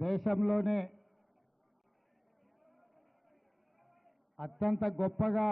దేశంలోనే అత్యంత గొప్పగా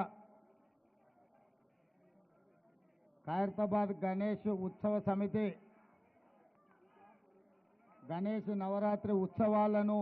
ఖైరతాబాద్ గణేష్ ఉత్సవ సమితి గణేష్ నవరాత్రి ఉత్సవాలను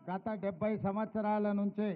గత డెబ్బై సంవత్సరాల నుంచి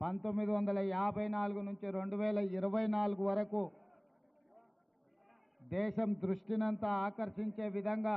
పంతొమ్మిది వందల యాభై నాలుగు నుంచి రెండు వేల ఇరవై నాలుగు వరకు దేశం దృష్టినంతా ఆకర్షించే విధంగా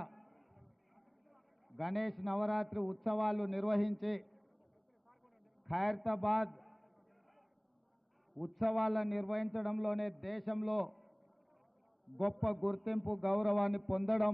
గణేష్ నవరాత్రి ఉత్సవాలు నిర్వహించి ఖైరతాబాద్ ఉత్సవాలను నిర్వహించడంలోనే దేశంలో గొప్ప గుర్తింపు గౌరవాన్ని పొందడం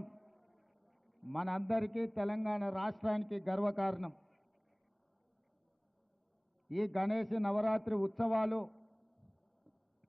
మనందరికీ తెలంగాణ రాష్ట్రానికి గర్వకారణం. ఈ గణేష్ నవరాత్రి ఉత్సవాలు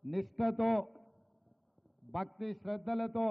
నిష్ఠతో భక్తి శ్రద్ధలతో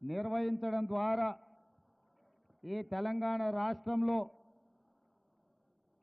నిర్వహించడం ద్వారా ఈ తెలంగాణ రాష్ట్రంలో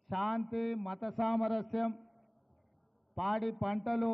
శాంతి మత సామరస్యం పాడి పంటలు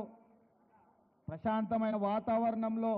ప్రశాంతమైన వాతావరణంలో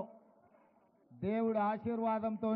దేవుడి ఆశీర్వాదంతో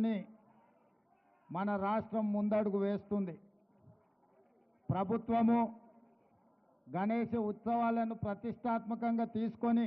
మన రాష్ట్రం ముందడుగు వేస్తుంది. ప్రభుత్వము గణేష్ ఉత్సవాలను ప్రతిష్టాత్మకంగా తీసుకొని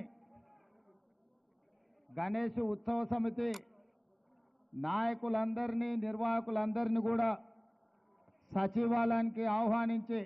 గణేష్ ఉత్సవ సమితి నాయకులందరినీ నిర్వాహకులందరినీ కూడా సచివాలయానికి ఆహ్వానించి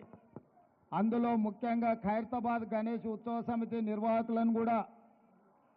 అందులో ముఖ్యంగా ఖైరతాబాద్ గణేష్ ఉత్సవ సమితి నిర్వాహకులను కూడా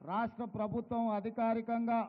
రాష్ట్ర ప్రభుత్వం అధికారికంగా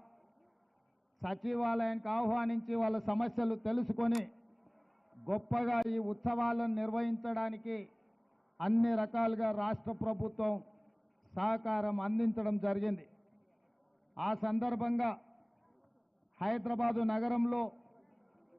సచివాలయానికి ఆహ్వానించి వాళ్ళ సమస్యలు తెలుసుకొని గొప్పగా ఈ ఉత్సవాలను నిర్వహించడానికి అన్ని రకాలుగా రాష్ట్ర ప్రభుత్వం సహకారం అందించడం జరిగింది. ఆ సందర్భంగా హైదరాబాదు నగరంలో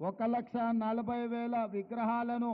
ఒక లక్ష నలభై వేల విగ్రహాలను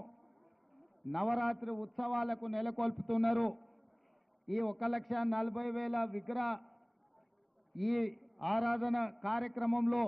నవరాత్రి ఉత్సవాలకు నెలకొల్పుతున్నారు. ఈ ఒక లక్ష నలభై వేల విగ్రహ ఈ ఆరాధన కార్యక్రమంలో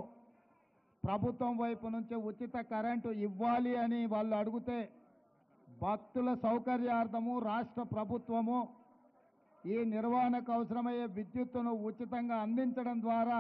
ప్రభుత్వం వైపు నుంచి ఉచిత కరెంటు ఇవ్వాలి అని వాళ్ళు అడిగితే భక్తుల సౌకర్యార్థము రాష్ట్ర ప్రభుత్వము ఈ నిర్వహణకు అవసరమయ్యే విద్యుత్తును ఉచితంగా అందించడం ద్వారా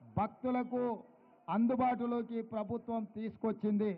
భక్తులకు అందుబాటులోకి ప్రభుత్వం తీసుకొచ్చింది.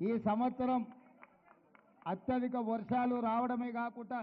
ఈ సంవత్సరం అత్యధిక వర్షాలు రావడమే కాకుండా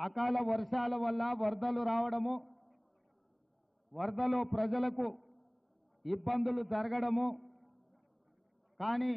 అకాల వర్షాల వల్ల వరదలు రావడము వరదలో ప్రజలకు ఇబ్బందులు జరగడము కానీ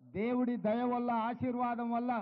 దేవుడి దయ వల్ల ఆశీర్వాదం వల్ల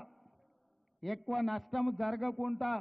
ఎక్కువ నష్టం జరగకుండా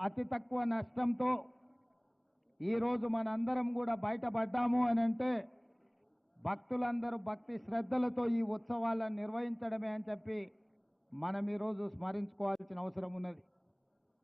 అతి తక్కువ నష్టంతో ఈరోజు మనందరం కూడా బయటపడ్డాము అని అంటే భక్తులందరూ భక్తి శ్రద్ధలతో ఈ ఉత్సవాలను నిర్వహించడమే అని చెప్పి మనం ఈరోజు స్మరించుకోవాల్సిన అవసరం ఉన్నది.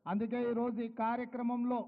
అందుకే ఈరోజు ఈ కార్యక్రమంలో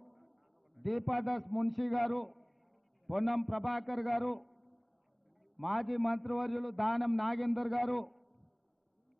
దీపాదాస్ మున్షి గారు పొన్నం ప్రభాకర్ గారు మాజీ మంత్రివర్యులు దానం నాగేందర్ గారు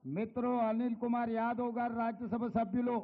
మిత్రు అనిల్ కుమార్ యాదవ్ గారు రాజ్యసభ సభ్యులు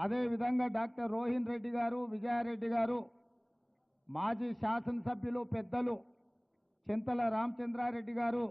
అదేవిధంగా డాక్టర్ రోహిన్ రెడ్డి గారు విజయారెడ్డి గారు మాజీ శాసనసభ్యులు పెద్దలు చింతల రామచంద్రారెడ్డి గారు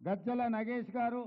గజ్జల నగేష్ గారు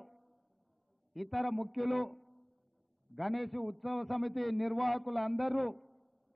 ఇతర ముఖ్యులు గణేష్ ఉత్సవ సమితి నిర్వాహకులందరూ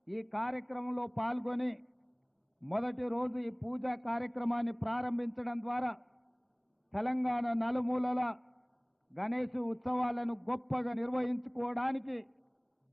ఈ కార్యక్రమంలో పాల్గొని మొదటి రోజు ఈ పూజా కార్యక్రమాన్ని ప్రారంభించడం ద్వారా తెలంగాణ నలుమూలల గణేష్ ఉత్సవాలను గొప్పగా నిర్వహించుకోవడానికి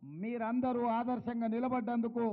మీరందరూ ఆదర్శంగా నిలబడ్డందుకు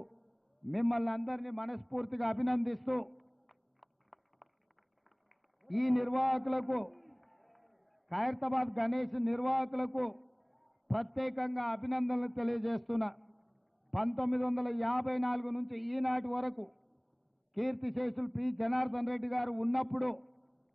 మిమ్మల్ని అందరినీ మనస్ఫూర్తిగా అభినందిస్తూ ఈ నిర్వాహకులకు ఖైరతాబాద్ గణేష్ నిర్వాహకులకు ప్రత్యేకంగా అభినందనలు తెలియజేస్తున్నా. పంతొమ్మిది వందల యాభై నాలుగు నుంచి ఈనాటి వరకు కీర్తిశేషులు పి. జనార్దన్ రెడ్డి గారు ఉన్నప్పుడు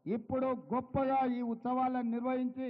ఇప్పుడు గొప్పగా ఈ ఉత్సవాలను నిర్వహించి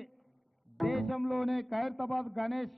దేశంలోనే ఖైరతాబాద్ గణేష్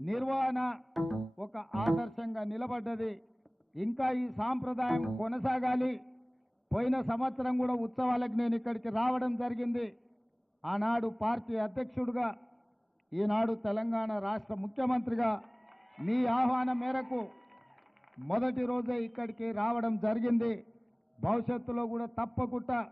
నిర్వహణ ఒక ఆదర్శంగా నిలబడ్డది. ఇంకా ఈ సాంప్రదాయం కొనసాగాలి. పోయిన సంవత్సరం కూడా ఉత్సవాలకు నేను ఇక్కడికి రావడం జరిగింది. ఆనాడు పార్టీ అధ్యక్షుడిగా ఈనాడు తెలంగాణ రాష్ట్ర ముఖ్యమంత్రిగా మీ ఆహ్వానం మేరకు మొదటి రోజే ఇక్కడికి రావడం జరిగింది. భవిష్యత్తులో కూడా తప్పకుండా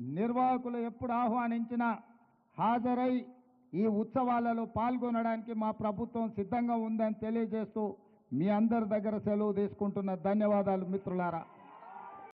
నిర్వాహకులు ఎప్పుడు ఆహ్వానించినా హాజరై ఈ ఉత్సవాలలో పాల్గొనడానికి మా ప్రభుత్వం సిద్ధంగా ఉందని తెలియజేస్తూ మీ అందరి దగ్గర సెలవు తీసుకుంటున్న ధన్యవాదాలు మిత్రులారా.